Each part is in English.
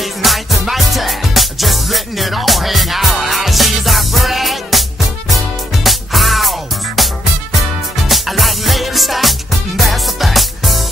she's night to my tag. Just letting it all hang out. She's a bread house. I like lady stack, that's a fact.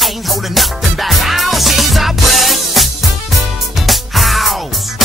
Ain't holding nothing back. How she's a bread house.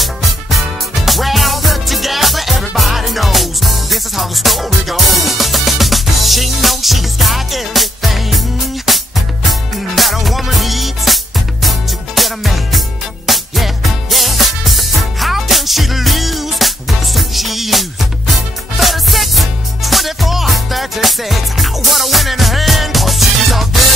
Well, put together, everybody knows this is how the story.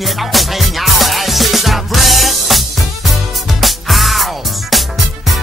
And she's a house.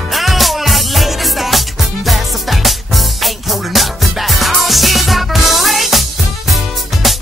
Like lady stack, that's a fact. Ain't holding nothing back. Oh, she's a brick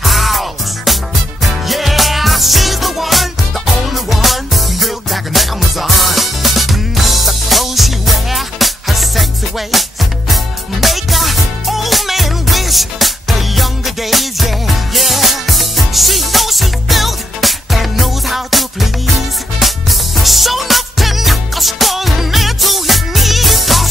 house. Yeah, she's the one, the only one built like an Amazon. Mm, the clothes she wear, her sexy way.